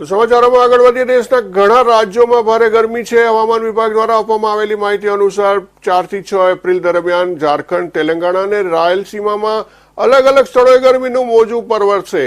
તો સમાચારોમાં આગળ વધીએ. દેશના ઘણા રાજ્યોમાં ભારે ગરમી છે. હવામાન વિભાગ દ્વારા આપવામાં આવેલી માહિતી અનુસાર ચારથી છ એપ્રિલ દરમિયાન ઝારખંડ, તેલંગાણા અને રાયલસીમામાં અલગ અલગ સ્થળોએ ગરમીનું મોજું પરવરશે.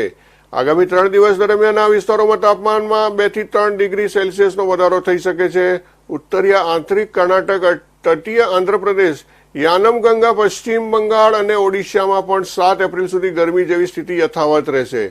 આગામી ત્રણ દિવસ દરમિયાન આ વિસ્તારોમાં તાપમાનમાં બેથી ત્રણ ડિગ્રી સેલ્સિયસનો વધારો થઈ શકે છે. ઉત્તરીય આંતરિક કર્ણાટક, તટીય આંધ્રપ્રદેશ, યાનમ ગંગા, પશ્ચિમ બંગાળ અને ઓડિશામાં પણ સાત એપ્રિલ સુધી ગરમી જેવી સ્થિતિ યથાવત રહેશે.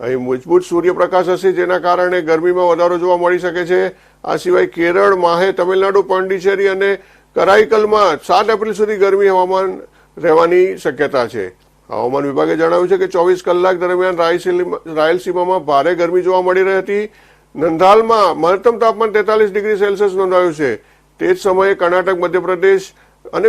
અહીં મજબૂત સૂર્યપ્રકાશ હશે જેના કારણે ગરમીમાં વધારો જોવા મળી શકે છે. આ સિવાય કેરળ, માહે, તમિલનાડુ, પોંડિચેરી અને કરાઈકલમાં સાત એપ્રિલ સુધી ગરમી હવામાન રહેવાની શક્યતા છે. હવામાન વિભાગે જણાવ્યું છે કે ચોવીસ કલાક દરમિયાન રાયલસીમા- રાયલસીમામાં ભારે ગરમી જોવા મળી રહી હતી. નંધાલમાં મહત્તમ તાપમાન તેતાલીસ ડિગ્રી સેલ્સિયસ નોંધાયું છે. તે જ સમયે કર્ણાટક, મધ્યપ્રદેશ અને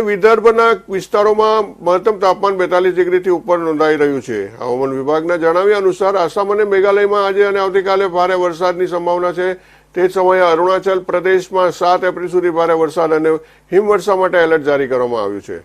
વિદર્ભના વિસ્તારોમાં મહત્તમ તાપમાન બેતાલીસ ડિગ્રીથી ઉપર નોંધાઈ રહ્યું છે. હવામાન વિભાગના જણાવ્યા અનુસાર આસામ અને મેઘાલયમાં આજે અને આવતીકાલે ભારે વરસાદની સંભાવના છે. તે સમયે અરુણાચલ પ્રદેશમાં સાત એપ્રિલ સુધી ભારે વરસાદ અને હિમવર્ષા માટે એલર્ટ જારી કરવામાં આવ્યું છે.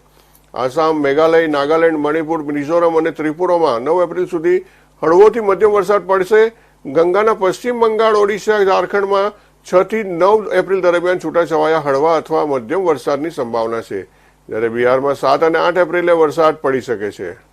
આસામ, મેઘાલય, નાગાલેન્ડ, મણિપુર, મિઝોરમ અને ત્રિપુરામાં નવ એપ્રિલ સુધી હળવોથી મધ્યમ વરસાદ પડશે. ગંગાના પશ્ચિમ બંગાળ, ઓડિશા, ઝારખંડમાં છ થી નવ એપ્રિલ દરમિયાન છૂટાછવાયા હળવા અથવા મધ્યમ વરસાદની સંભાવના છે. જ્યારે બિહારમાં સાત અને આઠ એપ્રિલે વરસાદ પડી શકે છે.